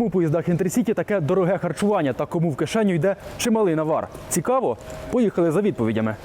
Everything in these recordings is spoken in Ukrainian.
Чому поїздах Інтерсіті таке дороге харчування та кому в кишеню йде чималий навар? Цікаво? Поїхали за відповідями.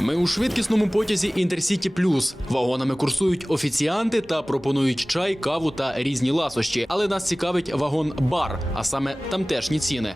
Ми у швидкісному потязі Інтерсіті Плюс. Вагонами курсують офіціанти та пропонують чай, каву та різні ласощі. Але нас цікавить вагон-бар, а саме тамтешні ціни.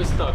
Ось так.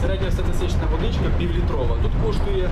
Середня статистична водичка півлітрова. Тут коштує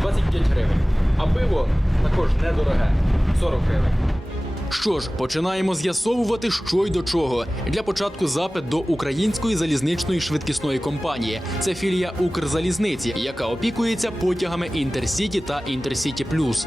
25 гривень. А пиво також недороге 40 гривень. Що ж, починаємо з'ясовувати, що й до чого. Для початку запит до української залізничної швидкісної компанії. Це філія Укрзалізниці, яка опікується потягами Інтерсіті та Інтерсіті Плюс.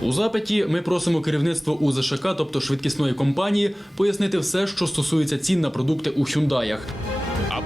У запиті ми просимо керівництво УЗШК, тобто швидкісної компанії, пояснити все, що стосується цін на продукти у Хюндаях.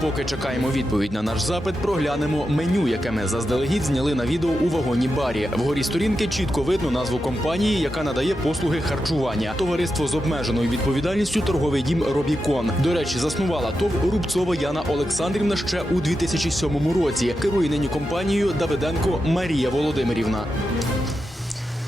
Поки чекаємо відповідь на наш запит, проглянемо меню, яке ми заздалегідь зняли на відео у вагоні барі. Вгорі сторінки чітко видно назву компанії, яка надає послуги харчування. Товариство з обмеженою відповідальністю торговий дім Робікон. До речі, заснувала ТОВ Рубцова Яна Олександрівна ще у 2007 році. Керує нині компанією Давиденко Марія Володимирівна.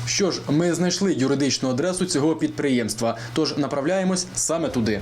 Що ж, ми знайшли юридичну адресу цього підприємства, тож направляємось саме туди.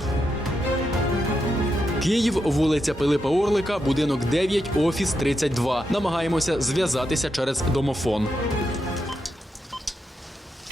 Київ, вулиця Пилипа Орлика, будинок 9, офіс 32. Намагаємося зв'язатися через домофон.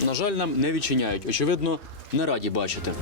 На жаль, нам не відчиняють. Очевидно, не раді бачити.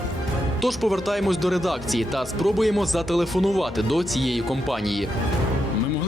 Тож повертаємось до редакції та спробуємо зателефонувати до цієї компанії.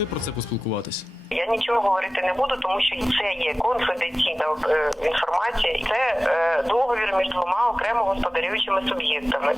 Могли про це поспілкуватись. Я нічого говорити не буду, тому що це є конфіденційна е, інформація. Це е, договір між двома окремо господарюючими суб'єктами,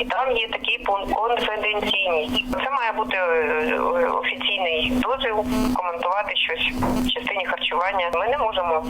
і там є такий пункт конфіденційність. Це має бути е, офіційний дозвіл коментувати щось в частині харчування. Ми не можемо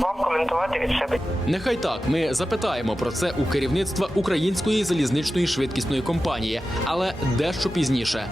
вам коментувати від себе. Нехай так, ми запитаємо про це у керівництва Української залізничної швидкісної компанії, але дещо пізніше.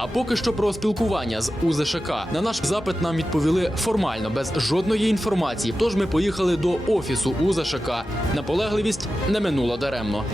А поки що про спілкування з УЗШК. На наш запит нам відповіли формально, без жодної інформації. Тож ми поїхали до офісу УЗШК. Наполегливість не минула даремно.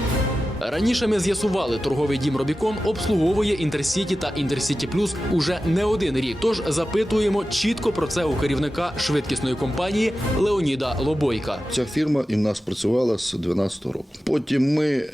Раніше ми з'ясували, торговий дім Робікон обслуговує Інтерсіті та Інтерсіті Плюс уже не один рік. Тож запитуємо чітко про це у керівника швидкісної компанії Леоніда Лобойка. Ця фірма і в нас працювала з 12 року. Потім ми е,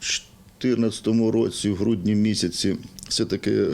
в 2014 році, в грудні місяці, все-таки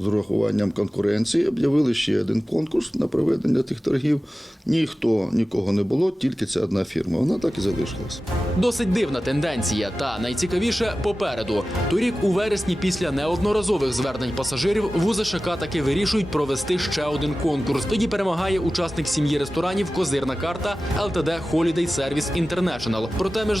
з урахуванням конкуренції об'явили ще один конкурс на проведення тих торгів. Ніхто нікого не було, тільки ця одна фірма. Вона так і залишилась. Досить дивна тенденція, та найцікавіше попереду. Торік у вересні, після неодноразових звернень пасажирів, в УЗШК таки вирішують провести ще один конкурс. Тоді перемагає учасник сім'ї ресторанів Козирна карта ЛТД Holiday Service International. Проте ми ж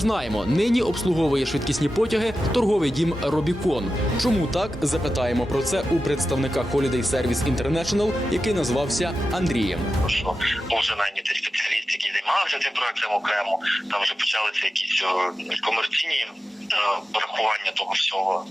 знаємо, нині обслуговує швидкісні потяги торговий дім Робікон. Чому так? Запитаємо про це у представника Holiday Service International, який назвався Андрієм. що був вже нанятий спеціаліст, який займався цим проектом окремо. Там вже почалися якісь е, комерційні е, порахування того всього,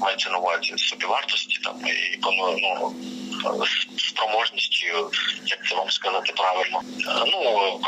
мається на увазі собівартості там і ну, е, спроможністю, як це вам сказати правильно. Е, Ну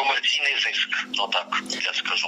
комерційний зиск, ну так я скажу.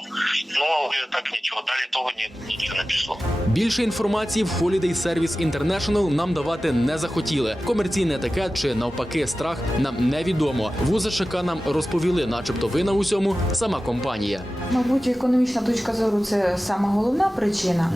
Ну але так нічого далі того ні, нічого не пішло. Більше інформації в Holiday Service International нам давати не захотіли. Комерційний етикет чи навпаки страх нам невідомо. В УЗШК нам розповіли, начебто вина усьому сама компанія. Мабуть, економічна точка зору це сама головна причина.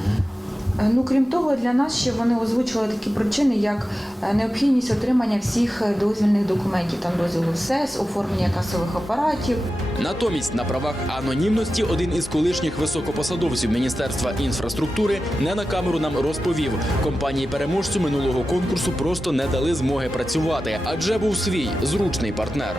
Е, Ну, крім того, для нас ще вони озвучували такі причини, як е, необхідність отримання всіх е, дозвільних документів, там дозвілу СЕС, оформлення касових апаратів. Натомість, на правах анонімності, один із колишніх високопосадовців Міністерства інфраструктури не на камеру нам розповів. Компанії переможцю минулого конкурсу просто не дали змоги працювати, адже був свій зручний партнер.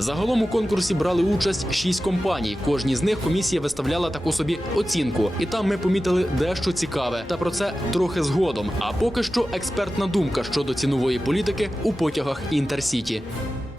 Загалом у конкурсі брали участь шість компаній. Кожній з них комісія виставляла таку собі оцінку, і там ми помітили дещо цікаве. Та про це трохи згодом. А поки що експертна думка щодо цінової політики у потягах Інтерсіті.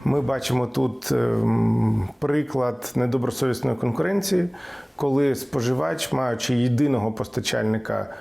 Ми бачимо тут ем, приклад недобросовісної конкуренції, коли споживач, маючи єдиного постачальника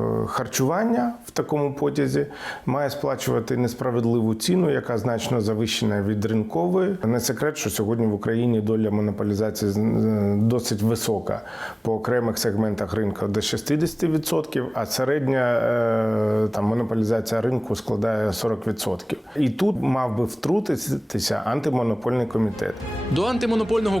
харчування в такому потязі, має сплачувати несправедливу ціну, яка значно завищена від ринкової. Не секрет, що сьогодні в Україні доля монополізації е, досить висока по окремих сегментах ринку до 60%, а середня е, там монополізація ринку складає 40%. І тут мав би втрутитися антимонопольний комітет. До антимонопольного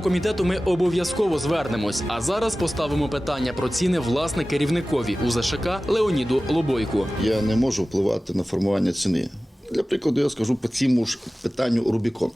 комітету ми обов'язково звернемось. А зараз поставимо питання про ціни власне керівникові УЗШК Леоніду Лобойку. Я не можу впливати на формування ціни. Для прикладу, я скажу по цьому ж питанню Рубікон.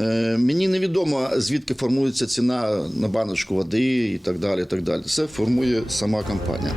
Е, мені невідомо, звідки формується ціна на баночку води і так далі. І так далі. Це формує сама компанія.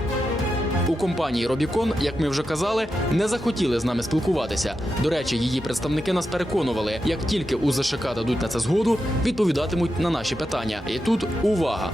У компанії Робікон, як ми вже казали, не захотіли з нами спілкуватися. До речі, її представники нас переконували, як тільки у ЗШК дадуть на це згоду, відповідатимуть на наші питання. І тут увага!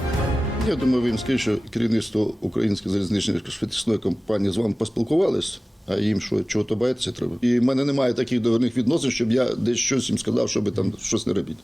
Я думаю, ви їм скажіть, що керівництво Української залізничної швидкісної компанії з вами поспілкувалось, а їм що, чого то бояться треба. І в мене немає таких договірних відносин, щоб я десь щось їм сказав, щоб там щось не робити.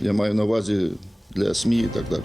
Я маю на увазі для СМІ і так далі.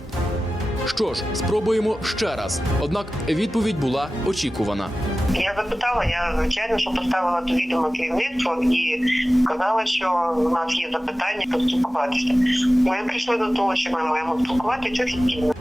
Що ж, спробуємо ще раз. Однак відповідь була очікувана. Я запитала, я звичайно, що поставила до відома керівництво і сказала, що в нас є запитання поспілкуватися. Ми прийшли до того, що ми маємо спілкуватися офіційно.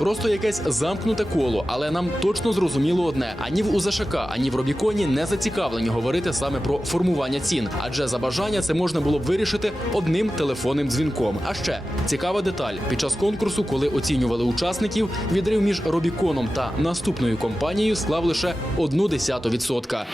Просто якесь замкнуте коло, але нам точно зрозуміло одне: ані в УЗШК, ані в Робіконі не зацікавлені говорити саме про формування цін, адже за бажання це можна було б вирішити одним телефонним дзвінком. А ще цікава деталь: під час конкурсу, коли оцінювали учасників, відрив між Робіконом та наступною компанією склав лише одну десяту відсотка.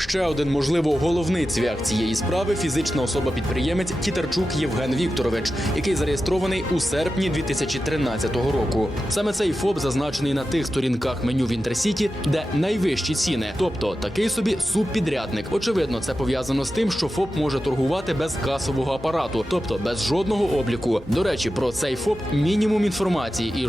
Ще один, можливо, головний цвях цієї справи фізична особа-підприємець Тітерчук Євген Вікторович, який зареєстрований у серпні 2013 року. Саме цей ФОП зазначений на тих сторінках меню в Інтерсіті, де найвищі ціни, тобто такий собі субпідрядник. Очевидно, це пов'язано з тим, що ФОП може торгувати без касового апарату, тобто без жодного обліку. До речі, про цей ФОП мінімум інформації і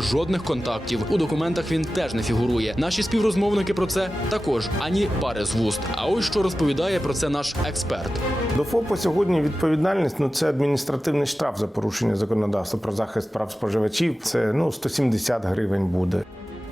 жодних контактів. У документах він теж не фігурує. Наші співрозмовники про це також ані пари з вуст. А ось що розповідає про це наш експерт. До ФОПу сьогодні відповідальність ну це адміністративний штраф за порушення законодавства про захист прав споживачів. Це ну 170 гривень буде.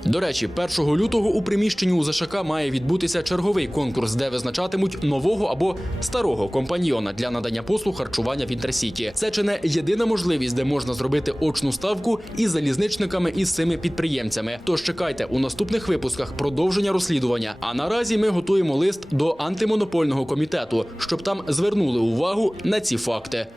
До речі, 1 лютого у приміщенні УЗШК має відбутися черговий конкурс, де визначатимуть нового або старого компаньйона для надання послуг харчування в інтерсіті. Це чи не єдина можливість, де можна зробити очну ставку із залізничниками і з цими підприємцями. Тож чекайте у наступних випусках продовження розслідування. А наразі ми готуємо лист до антимонопольного комітету, щоб там звернули увагу на ці факти.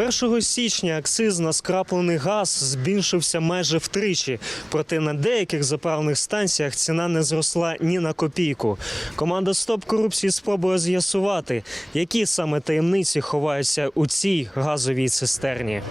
1 січня акциз на скраплений газ збільшився майже втричі. Проте на деяких заправних станціях ціна не зросла ні на копійку. Команда Стоп корупції спробує з'ясувати, які саме таємниці ховаються у цій газовій цистерні.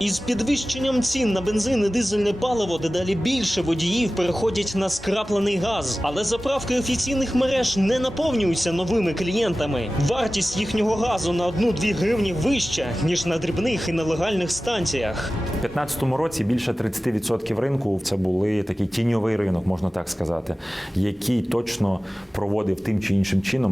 Із підвищенням цін на бензин і дизельне паливо дедалі більше водіїв переходять на скраплений газ, але заправки офіційних мереж не наповнюються новими клієнтами. Вартість їхнього газу на 1-2 гривні вища ніж на дрібних і нелегальних станціях. У 2015 році більше 30% ринку це були такий тіньовий ринок, можна так сказати, який точно проводив тим чи іншим чином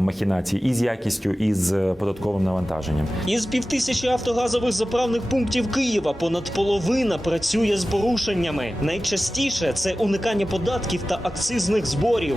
махінації і з якістю, і з податковим навантаженням. Із півтисячі автогазових заправних пунктів Києва понад половина працює з порушеннями. Найчастіше це уникання податків та акцизних зборів.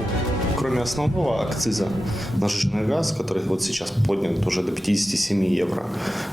Кроме основного акциза на жирный газ, который вот сейчас поднят уже до 57 евро,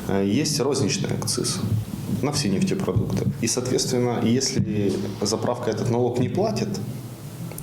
э, есть розничный акциз на все нефтепродукты. И, соответственно, если заправка этот налог не платит,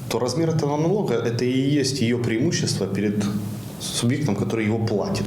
то размер этого налога – это и есть ее преимущество перед субъектом, который его платит.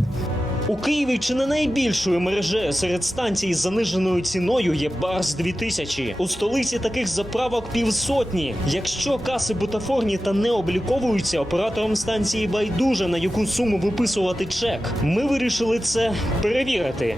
У Києві чи не найбільшою мережею серед станцій з заниженою ціною є Барс 2000. У столиці таких заправок півсотні. Якщо каси бутафорні та не обліковуються, оператором станції байдуже на яку суму виписувати чек. Ми вирішили це перевірити.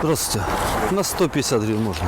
Здравствуйте. На 150 гривен можно.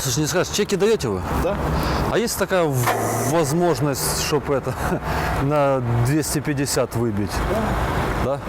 Слушай, не скажешь, чеки даете вы? Да. А есть такая в- возможность, чтобы это на 250 выбить? Да. Да?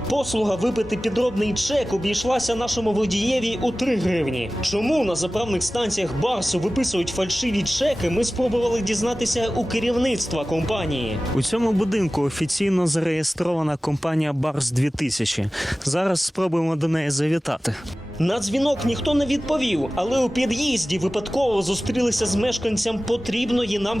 Послуга випити підробний чек обійшлася нашому водієві у 3 гривні. Чому на заправних станціях Барсу виписують фальшиві чеки? Ми спробували дізнатися у керівництва компанії. У цьому будинку офіційно зареєстрована компанія Барс 2000 Зараз спробуємо до неї завітати. На дзвінок ніхто не відповів, але у під'їзді випадково зустрілися з мешканцем потрібної нам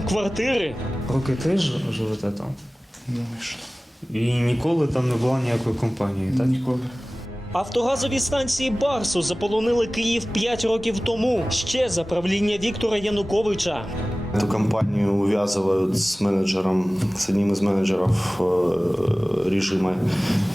квартири. Роки теж живете там? І ніколи там не була ніякої компанії, так? Ніколи. Автогазові станції Барсу заполонили Київ 5 років тому ще за правління Віктора Януковича. Эту компанию увязывают с менеджером, с одним из менеджеров э, режима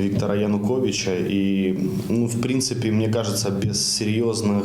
Виктора Януковича. И, ну, в принципе, мне кажется, без серьезных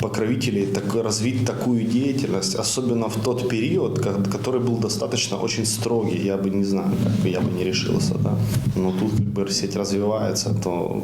покровителей так, развить такую деятельность, особенно в тот период, ко- который был достаточно очень строгий, я бы не знаю, как бы я бы не решился. Да? Но тут как бы сеть развивается, то,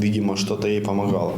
видимо, что-то ей помогало.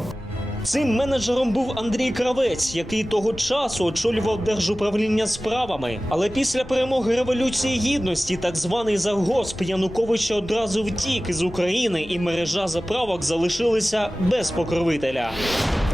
Цим менеджером був Андрій Кравець, який того часу очолював держуправління справами. Але після перемоги революції гідності так званий завгосп Януковича одразу втік із України, і мережа заправок залишилися без покровителя.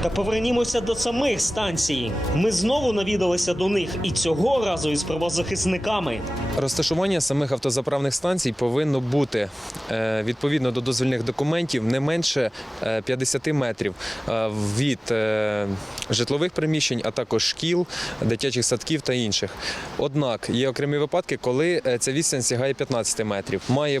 Та повернімося до самих станцій. Ми знову навідалися до них, і цього разу із правозахисниками. Розташування самих автозаправних станцій повинно бути е, відповідно до дозвільних документів не менше е, 50 метрів е, від е, житлових приміщень, а також шкіл, дитячих садків та інших. Однак є окремі випадки, коли е, ця відстань сягає 15 метрів. Має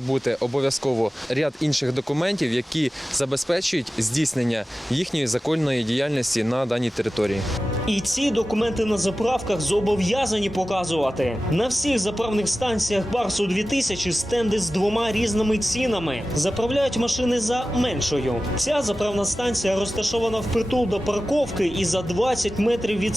бути обов'язково ряд інших документів, які забезпечують здійснення їхньої законної діяльності на даній території. І ці документи на заправках зобов'язані показувати. На всіх заправних станціях Барсу 2000 стенди з двома різними цінами. Заправляють машини за меншою. Ця заправна станція розташована впритул до парковки і за 20 метрів від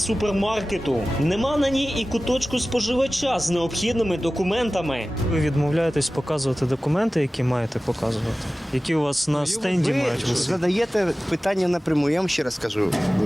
супермаркету. Нема на ній і куточку споживача з необхідними документами. Ви відмовляєтесь показувати документи, які маєте показувати, які у вас на стенді Ви задаєте питання напряму. Я вам ще раз кажу. е,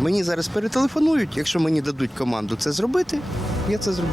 Мені зараз перетелефонують. Якщо мені дадуть команду це зробити, я це зроблю.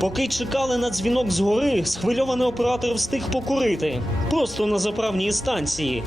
Поки чекали на дзвінок згори, схвильований оператор встиг покурити просто на заправній станції.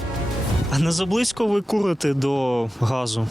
А не заблизько ви курите до газу.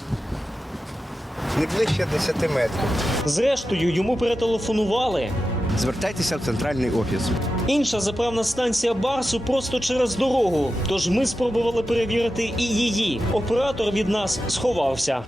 Не ближче 10 метрів. Зрештою, йому перетелефонували. Звертайтеся в центральний офіс. Інша заправна станція Барсу просто через дорогу. Тож ми спробували перевірити і її. Оператор від нас сховався.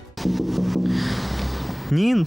Ні,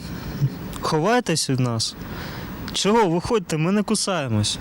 ховайтесь від нас. Чого? Виходьте, ми не кусаємось.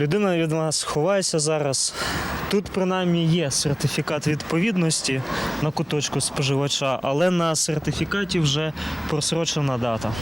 Людина від нас ховається зараз. Тут принаймні є сертифікат відповідності на куточку споживача, але на сертифікаті вже просрочена дата.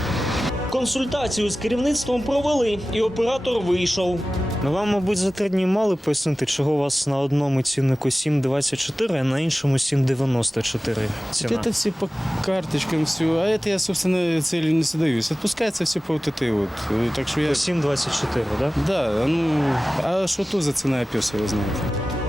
Консультацію з керівництвом провели, і оператор вийшов. Ну вам, мабуть, за три дні мали пояснити, чого у вас на одному ціннику 7,24, а на іншому 7,94 ціна. Это все по карточкам, все. А это я, собственно, целью не задаюсь. Отпускается все по вот этой вот. Э, Так что я... 7,24, да? Да, ну, а что то за цена, пес его знает.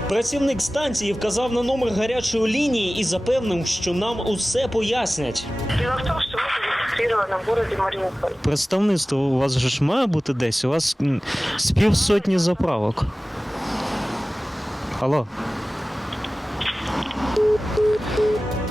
Працівник станції вказав на номер гарячої лінії і запевнив, що нам усе пояснять. Дело в том, что мы зарегистрированы в городе Мариуполь. Представництво у вас же ж має бути десь. У вас з півсотні заправок. Алло.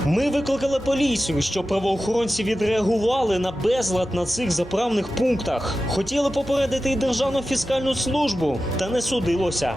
Ми викликали поліцію, щоб правоохоронці відреагували на безлад на цих заправних пунктах. Хотіли попередити і Державну фіскальну службу, та не судилося.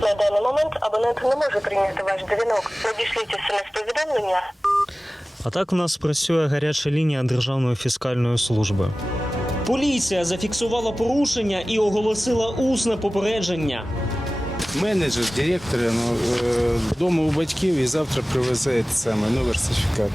На даний момент абонент не може прийняти ваш дзвінок. Надішліть смс-повідомлення А так у нас працює гаряча лінія Державної фіскальної служби. Поліція зафіксувала порушення і оголосила усне попередження. Менеджер, директор, ну, э, дома у батьків і завтра привезе це саме, новий сертифікат.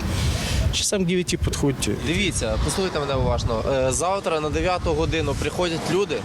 Часам 9 підходьте. Дивіться, послухайте мене уважно. Е, Завтра на 9 годину приходять люди.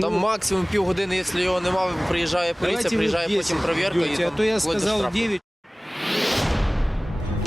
Там максимум півгодини, якщо його немає, приїжджає поліція, приїжджає потім 10 перевірка і там а то я сказав 9.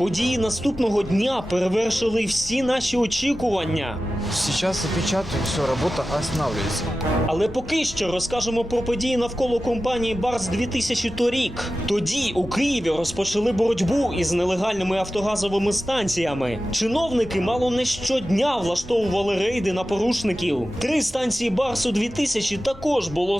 Події наступного дня перевершили всі наші очікування. Сейчас опечатаю, все, робота останавливается. Але поки що розкажемо про події навколо компанії Барс 2000 торік. Тоді у Києві розпочали боротьбу із нелегальними автогазовими станціями. Чиновники мало не щодня влаштовували рейди на порушників. Три станції Барсу 2000 також було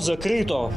закрито.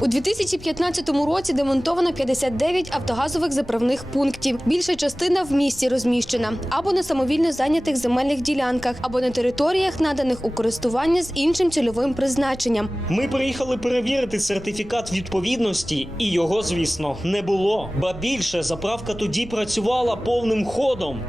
У 2015 році демонтовано 59 автогазових заправних пунктів. Більша частина в місті розміщена або на самовільно зайнятих земельних ділянках, або на територіях, наданих у користування з іншим цільовим призначенням. Ми приїхали перевірити сертифікат відповідності, і його, звісно, не було. Ба більше заправка тоді працювала повним ходом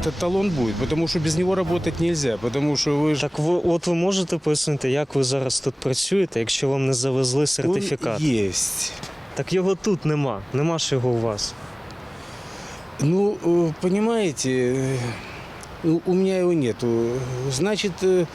Этот талон будет, потому что без него работать нельзя, потому что вы же... Так ви от ви можете пояснити, як ви зараз тут працюєте, якщо вам не завезли сертифікат? Он есть. Так його тут нема. Нема ж його у вас. Ну, э, понимаете, э, ну, у меня его нету. Значит, э,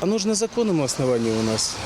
оно же на законном основании у нас.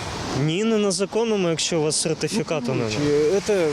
Ні, не на законному, якщо у вас сертифікату немає. Э, Это...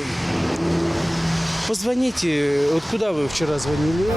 Позвоните, вот куда вы вчера звонили?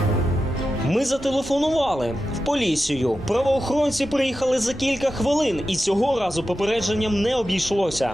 Ми зателефонували в поліцію. Правоохоронці приїхали за кілька хвилин, і цього разу попередженням не обійшлося.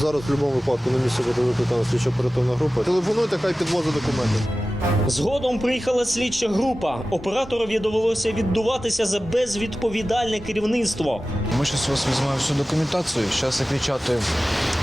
Зараз в будь-якому випадку на місці буде викликана слідчо оперативна група. Телефонуйте, хай підвозить документи. Згодом приїхала слідча група. Операторові довелося віддуватися за безвідповідальне керівництво. Мы сейчас у вас возьмем всю документацию, сейчас опечатаю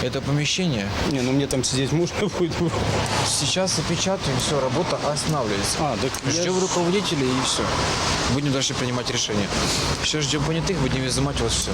это помещение. Не, ну мне там сидеть можно будет. Сейчас опечатаем, все, работа останавливается. А, так я Ждем ж- руководителей и все. Будем дальше принимать решения. Сейчас ждем понятых, будем изымать у вас все.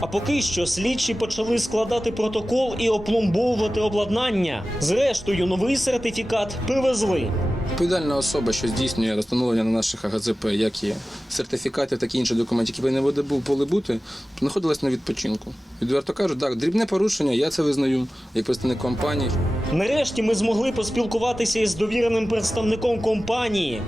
А поки що слідчі почали складати протокол і опломбовувати обладнання. Зрештою, новий сертифікат привезли. Відповідальна особа, що здійснює встановлення на наших АГЗП, як і сертифікати, так і інші документи, які повинні були бу- були бути, знаходилась на відпочинку. Відверто кажу, так, дрібне порушення, я це визнаю як представник компанії. Нарешті ми змогли поспілкуватися із довіреним представником компанії,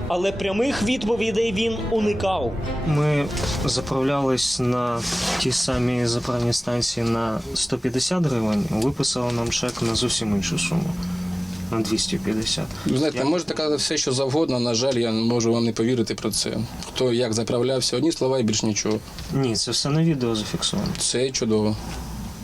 але прямих відповідей він уникав. Ми заправлялись на ті самі заправні станції на 150 гривень. Виписали нам чек на зовсім іншу суму. На 250. Ви знаєте, можете казати все, що завгодно. На жаль, я можу вам не повірити про це. Хто як заправлявся, одні слова і більш нічого. Ні, це все на відео зафіксовано. Це чудово.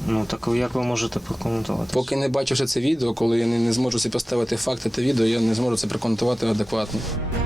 Ну так як ви можете прокоментувати? Поки не бачивши це відео, коли я не, не зможу собі поставити факти та відео, я не зможу це прокоментувати адекватно.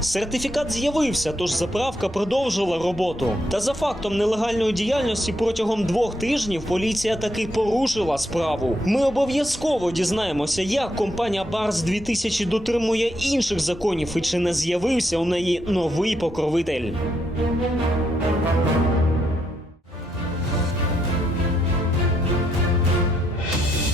Сертифікат з'явився, тож заправка продовжила роботу. Та за фактом нелегальної діяльності протягом двох тижнів поліція таки порушила справу. Ми обов'язково дізнаємося, як компанія Барс 2000 дотримує інших законів і чи не з'явився у неї новий покровитель.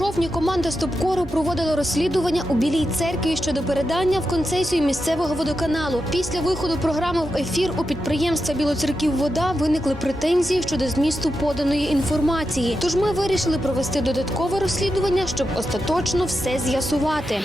Жовтні команда Стопкору проводила розслідування у Білій церкві щодо передання в концесію місцевого водоканалу. Після виходу програми в ефір у підприємства Білоцерків вода виникли претензії щодо змісту поданої інформації. Тож ми вирішили провести додаткове розслідування, щоб остаточно все з'ясувати.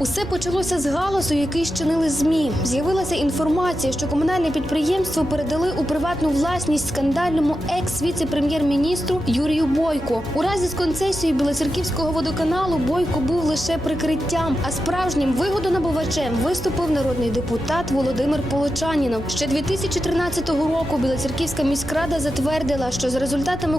Усе почалося з галасу, який щинили змі. З'явилася інформація, що комунальне підприємство передали у приватну власність скандальному екс-віце-прем'єр-міністру Юрію Бойку. У разі з концесією Білоцерківського водоканалу Бойко був лише прикриттям, а справжнім вигодонабувачем виступив народний депутат Володимир Полочанінов. Ще 2013 року Білоцерківська міськрада затвердила, що за результатами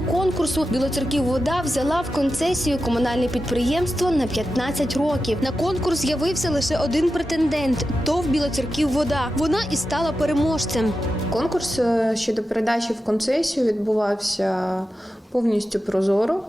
конкурсу Білоцерківвода взяла в концесію комунальне підприємство на 15 років. На конкурс з'явився лише один претендент ТОВ Білоцерківвода. Вона і стала переможцем. Конкурс е, щодо передачі в концесію відбувався повністю прозоро.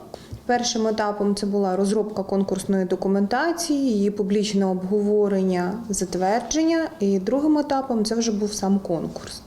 Першим етапом це була розробка конкурсної документації, її публічне обговорення, затвердження. І другим етапом це вже був сам конкурс.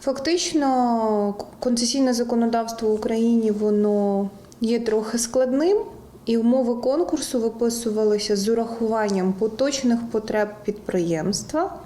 Фактично, концесійне законодавство в Україні воно є трохи складним, і умови конкурсу виписувалися з урахуванням поточних потреб підприємства,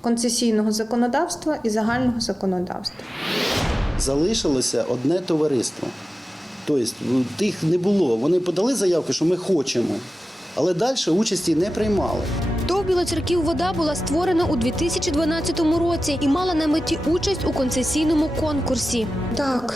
концесійного законодавства і загального законодавства. залишилося одне товариство. Тобто тих не було. Вони подали заявки, що ми хочемо, але далі участі не приймали. ТОВ Білоцерків вода була створена у 2012 році і мала на меті участь у концесійному конкурсі. Так,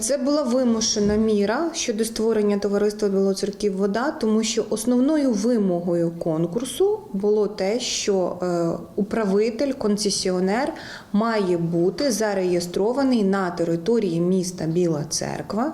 це була вимушена міра щодо створення товариства Білоцерків вода, тому що основною вимогою конкурсу було те, що е, управитель, концесіонер має бути зареєстрований на території міста Біла Церква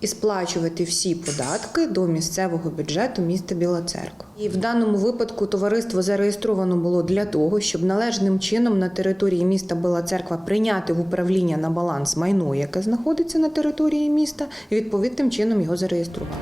і сплачувати всі податки до місцевого бюджету міста Біла Церква. І в даному випадку товариство зареєстровано було для того, щоб належним чином на території міста Біла Церква прийняти в управління на баланс майно, яке знаходиться на території міста, і відповідним чином його зареєструвати.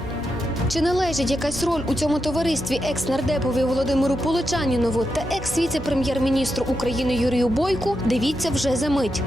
Чи належить якась роль у цьому товаристві екс-нардепові Володимиру Полочанінову та екс-віце-прем'єр-міністру України Юрію Бойку? Дивіться вже за мить.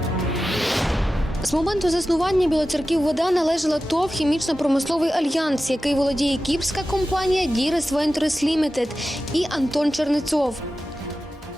З моменту заснування Білоцерків вода належала ТОВ «Хімічно-промисловий альянс, який володіє кіпська компанія Дірес Вентрес Лімітед і Антон Чернецов.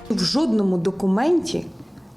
В жодному документі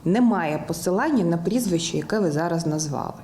немає посилання на прізвище, яке ви зараз назвали.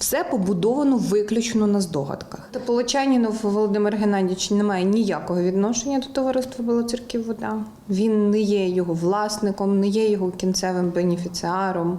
Все побудовано виключно на здогадках. Та Полочанінов Володимир Геннадійович не має ніякого відношення до товариства Білоцерків вода. Він не є його власником, не є його кінцевим бенефіціаром,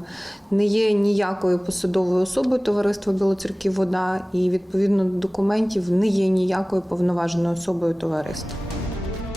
не є ніякою посадовою особою товариства Білоцерків вода і відповідно до документів не є ніякою повноваженою особою товариства.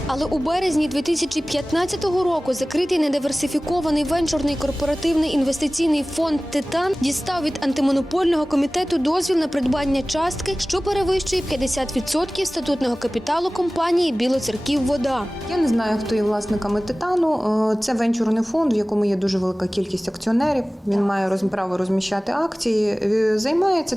Але у березні 2015 року закритий недиверсифікований венчурний корпоративний інвестиційний фонд Титан дістав від антимонопольного комітету дозвіл на придбання частки, що перевищує 50% статутного капіталу компанії Білоцерків Вода. Я не знаю, хто є власниками титану. Е, Це венчурний фонд, в якому є дуже велика кількість акціонерів. Він має право розміщати акції. Е, Займається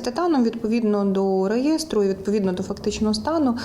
титаном відповідно до реєстру і відповідно до фактичного стану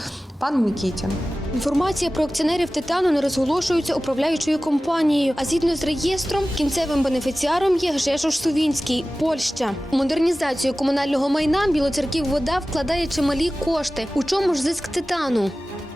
пан Мікітін. Інформація про акціонерів Титану не розголошується управляючою компанією. А згідно з реєстром, кінцевим бенефіціаром є Гжешош Сувінський, Польща. У модернізацію комунального майна Білоцерків вода вкладає чималі кошти. У чому ж зиск Титану?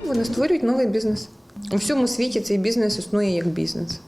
Вони створюють новий бізнес. У всьому світі цей бізнес існує як бізнес.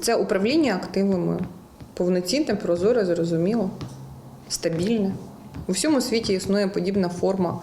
Це управління активами. Повноцінне, прозоре, зрозуміло, стабільне. У всьому світі існує подібна форма,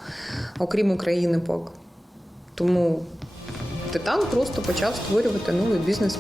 окрім України поки. Тому Титан просто почав створювати новий бізнес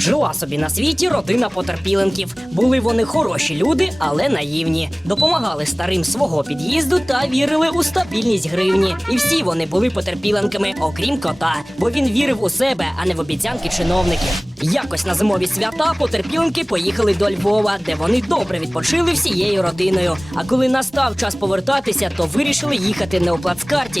Жила собі на світі родина потерпіленків. Були вони хороші люди, але наївні. Допомагали старим свого під'їзду та вірили у стабільність гривні. І всі вони були потерпіленками, окрім кота, бо він вірив у себе, а не в обіцянки чиновників. Якось на зимові свята потерпіленки поїхали до Львова, де вони добре відпочили всією родиною. А коли настав час повертатися, то вирішили їхати не у плацкарті,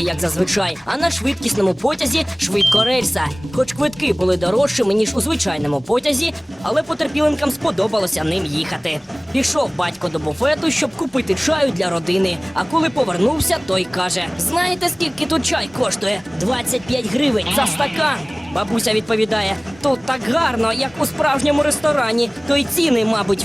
як зазвичай, а на швидкісному потязі швидкорельса. Хоч квитки були дорожчими ніж у звичайному потязі, але потерпіленкам сподобалося ним їхати. Пішов батько до буфету, щоб купити чаю для родини. А коли повернувся, той каже: Знаєте, скільки тут чай коштує? 25 гривень за стакан. Бабуся відповідає: тут так гарно, як у справжньому ресторані, то й ціни, мабуть,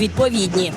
відповідні.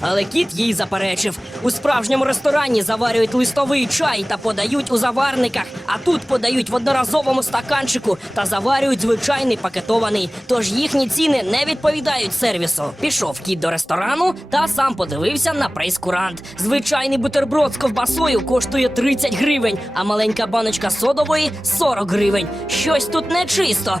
Але кіт їй заперечив: у справжньому ресторані заварюють листовий чай та подають у заварниках, а тут подають в одноразовому стаканчику та заварюють звичайний пакетований. Тож їхні ціни не відповідають сервісу. Пішов кіт до ресторану та сам подивився на прейскурант. Звичайний бутерброд з ковбасою коштує 30 гривень, а маленька баночка содової 40 гривень. Щось тут нечисто,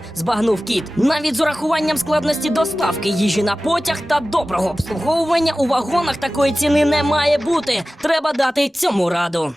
збагнув кіт. Навіть з урахуванням складності доставки їжі на потяг та доброго обслуговування у вагонах такої ціни не має бути. Треба дати цьому раду.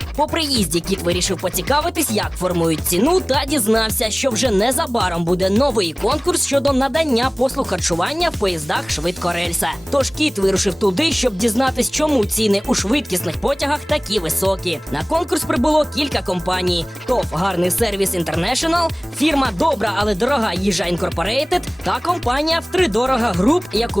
По приїзді кіт вирішив поцікавитись, як формують ціну, та дізнався, що вже незабаром буде новий конкурс щодо надання послуг харчування в поїздах швидкорельса. Тож кіт вирушив туди, щоб дізнатись, чому ціни у швидкісних потягах такі високі. На конкурс прибуло кілька компаній: ТОВ Гарний сервіс Інтернешнл, фірма Добра, але дорога їжа Інкорпорейтед та компанія Втридорога Груп, яку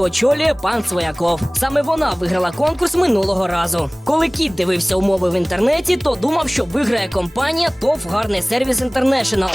очолює пан Свояков. Саме вона виграла конкурс минулого разу. Коли кіт дивився умови в інтернеті, то думав, що виграє компанія ТОВ Гарний сервіс Інтернешнл.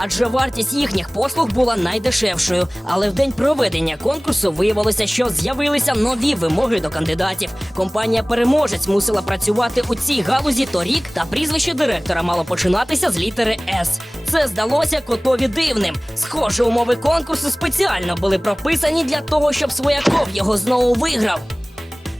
адже вартість їхніх послуг була найдешевшою. Але в день проведення конкурсу виявилося, що з'явилися нові вимоги до кандидатів. Компанія переможець мусила працювати у цій галузі торік, та прізвище директора мало починатися з літери С. Це здалося котові дивним. Схоже, умови конкурсу спеціально були прописані для того, щоб свояков його знову виграв.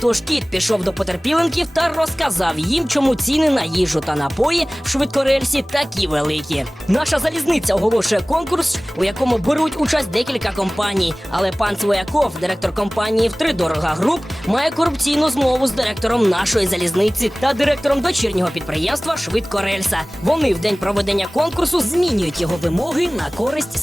Тож кіт пішов до потерпіленків та розказав їм, чому ціни на їжу та напої в швидкорельсі такі великі. Наша залізниця оголошує конкурс, у якому беруть участь декілька компаній. Але пан Свояков, директор компанії «Втридорога груп, має корупційну змову з директором нашої залізниці та директором дочірнього підприємства Швидкорельса. Вони в день проведення конкурсу змінюють його вимоги на користь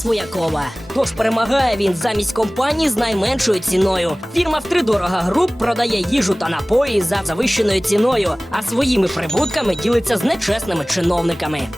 Своякова. Тож перемагає він замість компанії з найменшою ціною. Фірма «Втридорога груп продає їжу та напої за завищеною ціною, а своїми прибутками ділиться з нечесними чиновниками.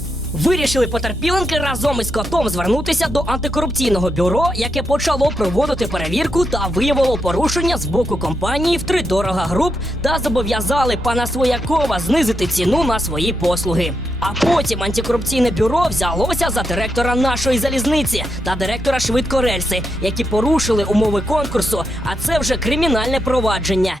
Вирішили потерпіленки разом із котом звернутися до антикорупційного бюро, яке почало проводити перевірку та виявило порушення з боку компанії «Втридорога груп та зобов'язали пана Своякова знизити ціну на свої послуги. А потім антикорупційне бюро взялося за директора нашої залізниці та директора швидкорельси, які порушили умови конкурсу. А це вже кримінальне провадження.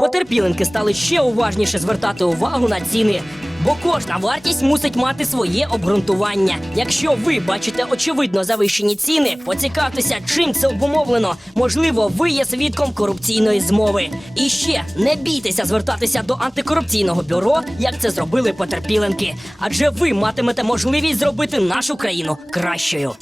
Потерпіленки стали ще уважніше звертати увагу на ціни. Бо кожна вартість мусить мати своє обґрунтування. Якщо ви бачите очевидно завищені ціни, поцікавтеся, чим це обумовлено. Можливо, ви є свідком корупційної змови. І ще не бійтеся звертатися до антикорупційного бюро, як це зробили потерпіленки. Адже ви матимете можливість зробити нашу країну кращою.